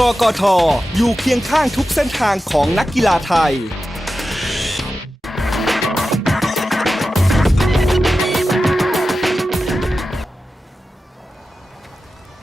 กกทอยู่เคียงข้างทุกเส้นทางของนักกีฬาไทย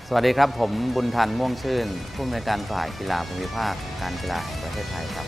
สวัสดีครับ ผมบุญทันม่วงชื่น ผู้อำนวยการฝ่ายกีฬาภูมิภาคการกีฬาแห่งประเทศไทยครับ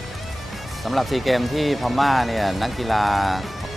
สำหรับซีเกมที่พม่าเนี่ยนักกีฬา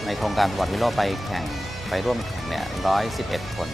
ในโครงการสปอร์ตฮีโร่ไปแข่งไปร่วมแข่งเนี่ย111 คน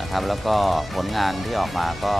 นะครับ แล้วก็ผลงานที่ออกมาก็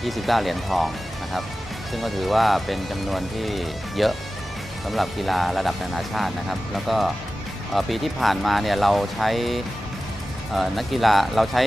29 เหรียญทองนะครับ ซึ่งก็ถือว่าเป็นจำนวนที่เยอะสำหรับกีฬาระดับนานาชาตินะครับ แล้วก็ปีที่ผ่านมาเนี่ยเราใช้นักกีฬาเราใช้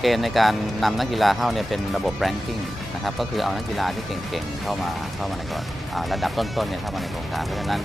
เกณฑ์ในการนำนักกีฬาเข้าเนี่ยเป็นระบบ ranking นะครับก็คือเอานักกีฬาที่เก่งๆเข้ามาเข้ามาในก่อนอระดับต้นๆเนี่ยเข้ามาในโครงการเพราะฉะนั้น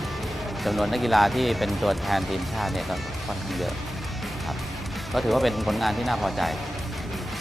จำนวนนักกีฬาที่เป็นตัวแทนทีมชาติเนี่ยก็ค่อนข้างเยอะครับก็ถือว่าเป็นผลงานที่น่าพอใจ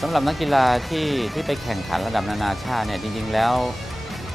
สำหรับนักกีฬาที่ที่ไปแข่งขันระดับนานาชาติเนี่ยจริงๆแล้ว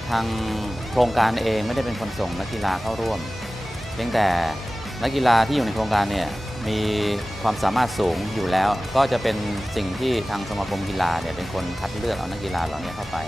ทางโครงการเองไม่ได้เป็นคนส่งนักกีฬาเข้าร่วม เพียงแต่นักกีฬาที่อยู่ในโครงการเนี่ยมีความสามารถสูงอยู่แล้ว ก็จะเป็นสิ่งที่ทางสมาคมกีฬาเนี่ยเป็นคนคัดเลือกเอานักกีฬาเหล่านี้เข้าไป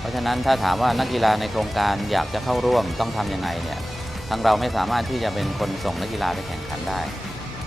เพราะฉะนั้นถ้าถามว่านักกีฬาในโครงการอยากจะเข้าร่วมต้องทำยังไงเนี่ยทางเราไม่สามารถที่จะเป็นคนส่งนักกีฬาไปแข่งขันได้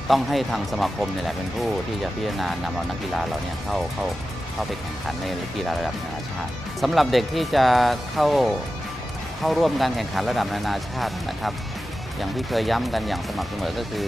ต้องให้ทางสมาคมเนี่ยแหละเป็นผู้ที่จะพิจารณานำเอานักกีฬาเหล่านี้เข้าเข้าเข้าไปแข่งขันในกีฬาระดับนานาชาติสำหรับเด็กที่จะเข้าเข้าร่วมการแข่งขันระดับนานาชาตินะครับ อย่างที่เคยย้ำกันอย่างสม่ำเสมอก็คือ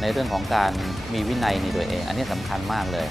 ในเรื่องของการมีวินัยในตัวเอง อันนี้สำคัญมากเลย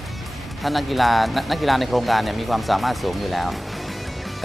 ถ้านักกีฬานักนักกีฬาในโครงการเนี่ยมีความสามารถสูงอยู่แล้ว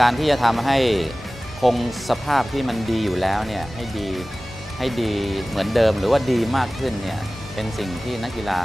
การที่จะทำให้คงสภาพที่มันดีอยู่แล้วเนี่ยให้ดีให้ดีเหมือนเดิมหรือว่าดีมากขึ้นเนี่ย เป็นสิ่งที่นักกีฬา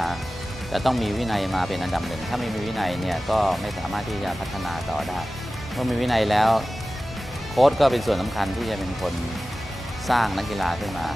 จะต้องมีวินัยมาเป็นอันดับหนึ่ง ถ้าไม่มีวินัยเนี่ยก็ไม่สามารถที่จะพัฒนาต่อได้ เมื่อมีวินัยแล้วโค้ชก็เป็นส่วนสำคัญที่จะเป็นคนสร้างนักกีฬาขึ้นมา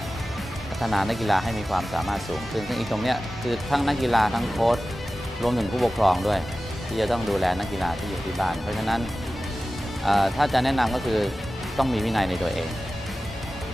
พัฒนานักกีฬาให้มีความสามารถสูงขึ้นซึ่งอีกตรงเนี้ยคือทั้งนักกีฬาทั้งโค้ชรวมถึงผู้ปกครองด้วย ที่จะต้องดูแลนักกีฬาที่อยู่ที่บ้าน เพราะฉะนั้นถ้าจะแนะนำก็คือต้องมีวินัยในตัวเอง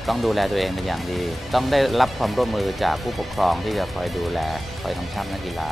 ต้องดูแลตัวเองเป็นอย่างดี ต้องได้รับความร่วมมือจากผู้ปกครองที่จะคอยดูแลคอยทำช่ำนักกีฬา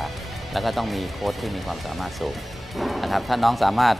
แล้วก็ต้องมีโค้ชที่มีความสามารถสูงนะครับถ้าน้องสามารถ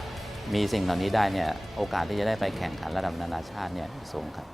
มีสิ่งเหล่านี้ได้เนี่ยโอกาสที่จะได้ไปแข่งขันระดับนานาชาติเนี่ยสูงครับ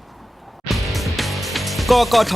กกท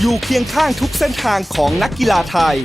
อยู่เคียงข้างทุกเส้นทางของนักกีฬาไทย